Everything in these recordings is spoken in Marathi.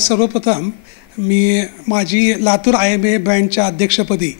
सर्वप्रथम मी माझी लातूर आय एम ए बँडच्या अध्यक्षपदी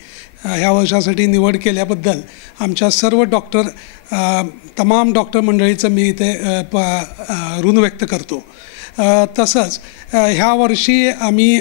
ह्या वर्षासाठी निवड केल्याबद्दल आमच्या सर्व डॉक्टर तमाम डॉक्टर मंडळीचं मी इथे प ऋण व्यक्त करतो. तसंच ह्या वर्षी आम्ही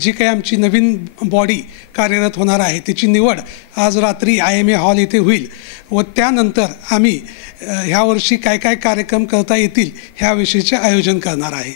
जी काही आमची नवीन बॉडी कार्यरत होणार आहे तिची निवड आज रात्री आय एम ए हॉल इथे होईल व त्यानंतर आम्ही ह्या वर्षी काय काय कार्यक्रम करता येतील ह्याविषयीचे आयोजन करणार आहे.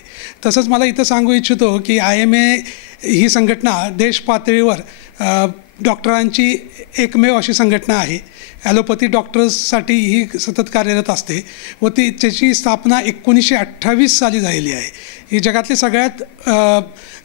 तसंच मला इथं सांगू इच्छितो की आय एम ए ही संघटना देश पातळीवर डॉक्टरांची एकमेव अशी संघटना आहे. ॲलोपॅथी डॉक्टर्ससाठी ही सतत कार्यरत असते व ती त्याची स्थापना एकोणीसशे अठ्ठावीस साली झालेली आहे. ही जगातली सगळ्यात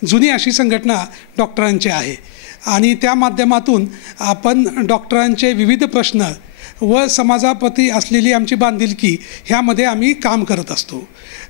जुनी अशी संघटना डॉक्टरांची आहे. आणि त्या माध्यमातून आपण डॉक्टरांचे विविध प्रश्न व समाजाप्रती असलेली आमची बांधिलकी ह्यामध्ये आम्ही काम करत असतो.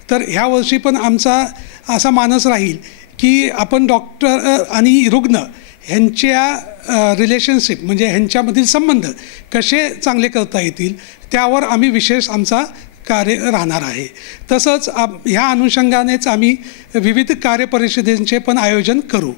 तर ह्या वर्षी पण आमचा असा मानस राहील की आपण डॉक्टर आणि रुग्ण ह्यांच्या रिलेशनशिप म्हणजे ह्यांच्यामधील संबंध कसे चांगले करता येतील त्यावर आम्ही विशेष आमचा कार्य राहणार आहे. तसंच आप ह्या अनुषंगानेच आम्ही विविध कार्यपरिषदेंचे पण आयोजन करू.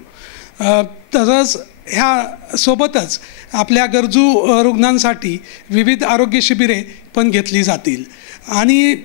तसंच ह्या सोबतच आपल्या गरजू रुग्णांसाठी विविध आरोग्य शिबिरे पण घेतली जातील. आणि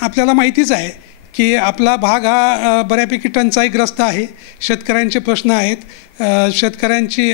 आपल्याला माहितीच आहे की आपला भाग हा बऱ्यापैकी टंचाईग्रस्त आहे. शेतकऱ्यांचे प्रश्न आहेत. शेतकऱ्यांची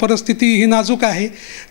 परिस्थिती ही नाजूक आहे.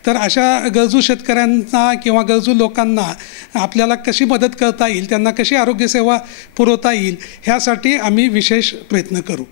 तर अशा गरजू शेतकऱ्यांना किंवा गरजू लोकांना आपल्याला कशी मदत करता येईल त्यांना कशी आरोग्यसेवा पुरवता येईल ह्यासाठी आम्ही विशेष प्रयत्न करू.